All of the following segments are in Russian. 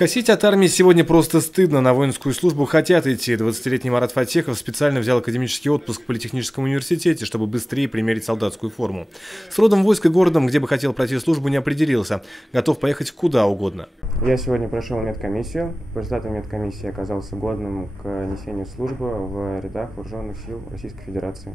Косить от армии сегодня просто стыдно. На воинскую службу хотят идти. 20-летний Марат Фатехов специально взял академический отпуск в Политехническом университете, чтобы быстрее примерить солдатскую форму. С родом войска городом, где бы хотел пройти службу, не определился. Готов поехать куда угодно. Я сегодня прошел медкомиссию. По результатам медкомиссии оказался годным к несению службы в рядах вооруженных сил Российской Федерации.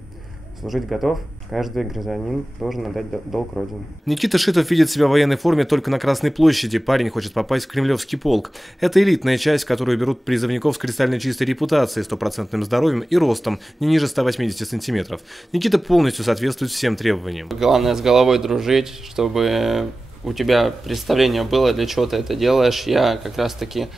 Служить готов, каждый гражданин должен отдать долг Родине. Никита Шитов видит себя в военной форме только на Красной площади. Парень хочет попасть в Кремлевский полк. Это элитная часть, которую берут призывников с кристально чистой репутацией, стопроцентным здоровьем и ростом, не ниже 180 сантиметров. Никита полностью соответствует всем требованиям. Главное с головой дружить, чтобы у тебя представление было, для чего ты это делаешь. Я как раз таки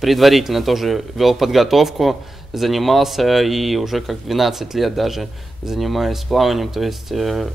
предварительно тоже вел подготовку, занимался и уже как 12 лет даже занимаюсь плаванием. То есть э,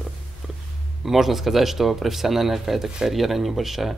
можно сказать, что профессиональная какая-то карьера небольшая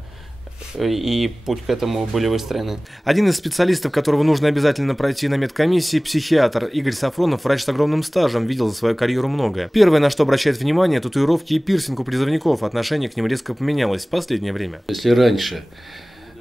и путь к этому были выстроены. Один из специалистов, которого нужно обязательно пройти на медкомиссии, психиатр Игорь Сафронов, врач с огромным стажем, видел за свою карьеру многое. Первое, на что обращает внимание, татуировки и пирсинг у призывников. Отношение к ним резко поменялось в последнее время. Если раньше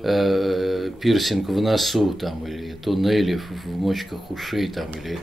э, пирсинг в носу там, или туннели в мочках ушей там, или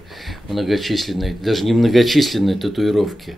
многочисленные, даже не многочисленные татуировки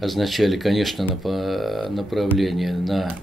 означали, конечно, направление на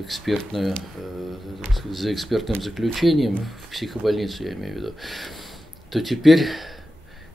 экспертную, э, за экспертным заключением в психобольницу, я имею в виду, то теперь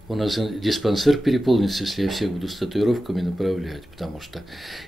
у нас диспансер переполнится, если я всех буду с татуировками направлять, потому что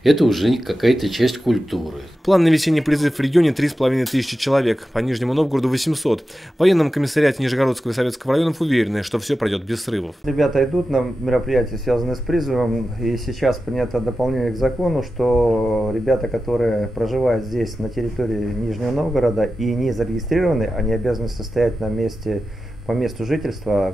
это уже какая-то часть культуры. План на весенний призыв в регионе 3,5 тысячи человек, по Нижнему Новгороду 800. В военном комиссариате Нижегородского и Советского районов уверены, что все пройдет без срывов. Ребята идут на мероприятия, связанные с призывом, и сейчас принято дополнение к закону, что ребята, которые проживают здесь на территории Нижнего Новгорода и не зарегистрированы, они обязаны состоять на месте по месту жительства,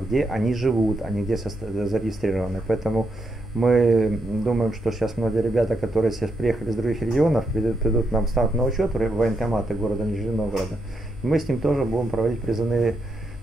где они живут, а не где зарегистрированы. Поэтому мы думаем, что сейчас многие ребята, которые сейчас приехали из других регионов, придут, нам станут на учет в военкоматы города Нижнего Новгорода. Мы с ним тоже будем проводить призывные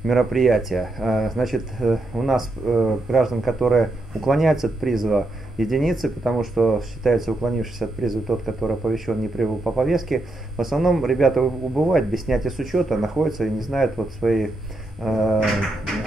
мероприятия. А, значит, э, у нас э, граждан, которые уклоняются от призыва, единицы, потому что считается уклонившийся от призыва тот, который оповещен не прибыл по повестке. В основном ребята убывают без снятия с учета, находятся и не знают вот свои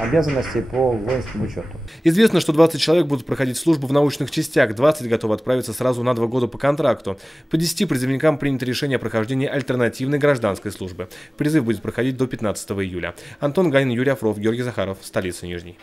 обязанностей по воинскому учету. Известно, что 20 человек будут проходить службу в научных частях, 20 готовы отправиться сразу на два года по контракту. По 10 призывникам принято решение о прохождении альтернативной гражданской службы. Призыв будет проходить до 15 июля. Антон Ганин, Юрий Афров, Георгий Захаров, столица Нижний.